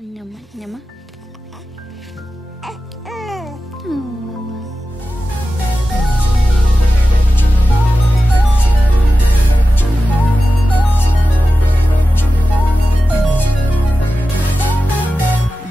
Nyama, nyama.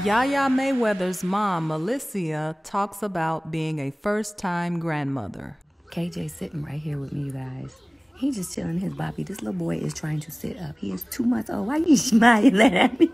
Yaya Mayweather's mom, Melissia, talks about being a first time grandmother. KJ sitting right here with me, you guys. He just chilling his bobby. This little boy is trying to sit up. He is two months old. Why you smiling at me?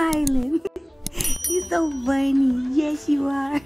Smiling? You're so funny. Yes, you are.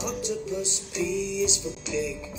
Octopus P is for pig.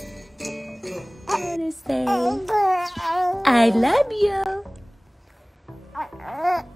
I wanna say, I love you.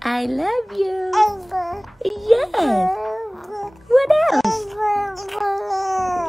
I love you. Yes. What else?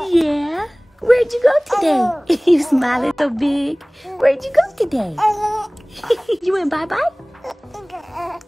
Yeah. Where'd you go today? you smiling so big. Where'd you go today? you went bye bye?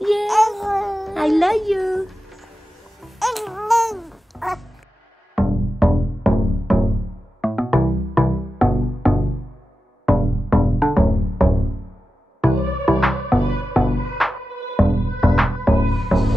Yeah. I love you.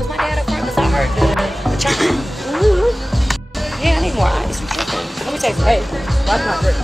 My I I need more ice. Let me take Hey, that's not good.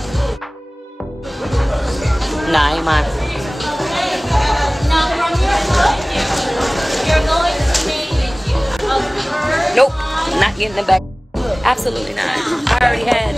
Nah, ain't mine. Nope, not getting it back. Absolutely not. I already had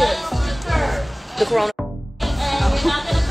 the corona.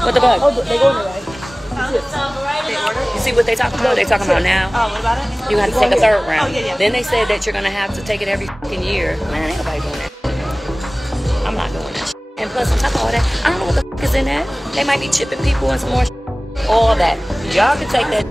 What the bug? Oh, they go in there, right? You see what they talking about? They talking about now. Oh, what about it? You have to take a third oh, round. Oh, yeah, yeah. Then they said that you're gonna have to take it every fucking year. Man, ain't nobody doing that. I'm not doing that. shit. And plus, on top of all that, I don't know what the fuck is in that. They might be chipping people and some more. shit. All that. Y'all can take that.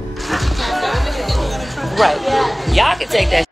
Right. Y'all can take that.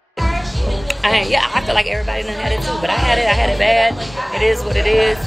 I yeah, I feel like everybody done had it too, but I had it. I had it bad. It is what it is.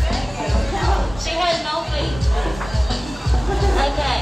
She has no feet. Okay.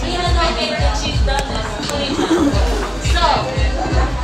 She has no feet and she's done this. So,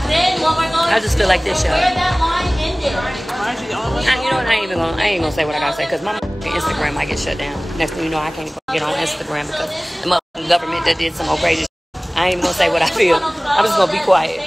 then what we're going I just feel like this show. where that line ended. Aren't you the only one? I, you know what? I ain't even gonna. I ain't gonna say what I gotta say because my Instagram might get shut down. Next thing you know, I can't get on Instagram because the government that did some outrageous. I ain't gonna say what I feel. I'm just gonna be quiet.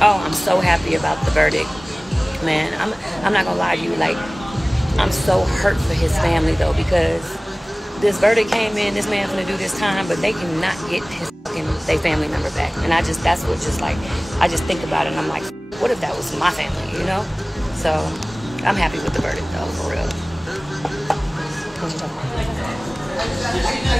Oh, I'm so happy about the verdict, man. I'm. I'm not gonna lie to you. Like, I'm so hurt for his family though because this verdict came in. This man's gonna do this time, but they cannot get his they family member back. And I just that's what just like I just think about it and I'm like, what if that was my family? You know? So I'm happy with the verdict though, for real. Oh,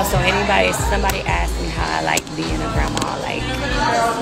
also, anybody, somebody asked me how I like being a grandma. Like,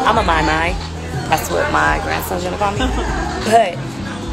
I'm a my my. That's what my grandson's gonna call me. But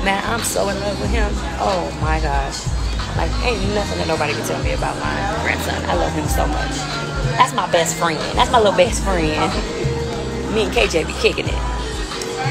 man, I'm so in love with him. Oh my gosh. Like, ain't nothing that nobody can tell me about my grandson. I love him so much. That's my best friend. That's my little best friend. Me and KJ be kicking it.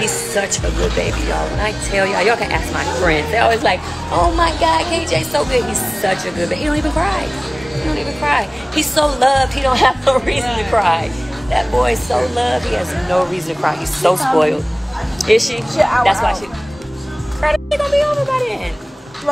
He's such a good baby, y'all. When I tell y'all, y'all can ask my friends. They always like, oh my God, KJ's so good. He's such a good baby. He don't even cry. He don't even cry. He's so loved, he don't have no reason to cry. That boy is so loved, he has no reason to cry. He's so spoiled. Is she? That's why she. Girl, it's gonna be over by then.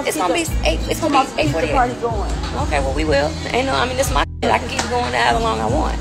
It's gonna be eight. It's gonna be eight Keep the forty-eight. party going. Okay, well we will. Ain't no. I mean, this is my. I can keep going however long I want.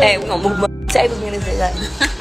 Hey, we're gonna move my tables in and say like,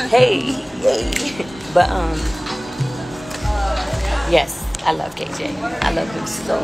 hey, hey. But um, yes, I love KJ. I love him so.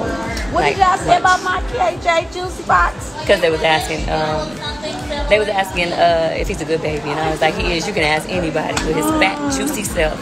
What like, did y'all say much. about my KJ Juicy Box? Because they was asking, um, they was asking uh, if he's a good baby, and I was like, he is. You can ask anybody with his fat, juicy self.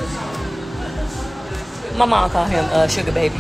My mom called him uh, sugar baby.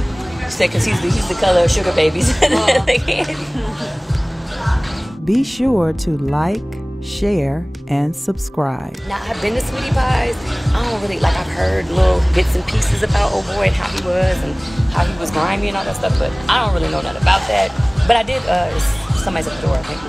She said because he's the, he's the color of sugar babies. Be sure to like, share, and subscribe. now I've been to Sweetie Pies. I don't really like. I've heard little bits and pieces about old boy and how he was and how he was grimy and all that stuff, but I don't really know nothing about that. But I did. Uh, somebody's at the door. I think.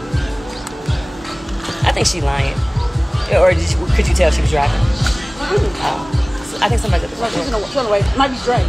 I think she lying. Or did you, could you tell she was driving? Oh. So I think somebody's at the She's door. on the, she's on the way. Might be Drake.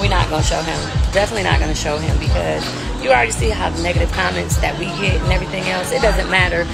We're not gonna show him. Definitely not gonna show him because you already see how the negative comments that we get and everything else. It doesn't matter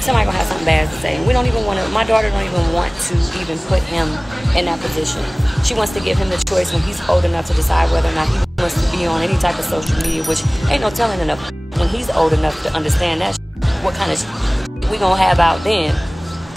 somebody gonna have something bad to say. We don't even want to. My daughter don't even want to even put him in that position. She wants to give him the choice when he's old enough to decide whether or not he wants to be on any type of social media. Which ain't no telling enough when he's old enough to understand that what kind of we gonna have out then.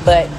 But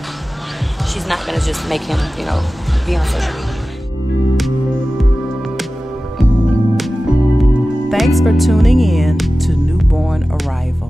she's not gonna just make him, you know, be on social media. Thanks for tuning in to Newborn Arrival.